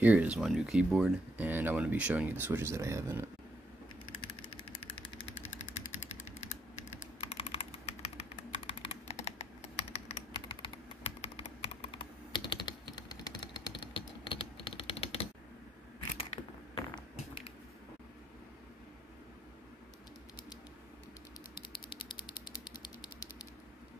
Here is my new keyboard, and I'm going to be showing you the switches that I have in it.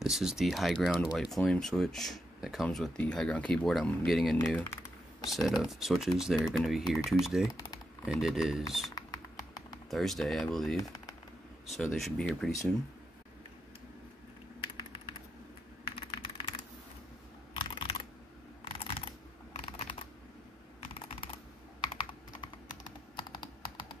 This is the Higround white flame switch that comes with the Higround keyboard. I'm getting a new set of switches. They're going to be here Tuesday, and it is Thursday, I believe. So they should be here pretty soon.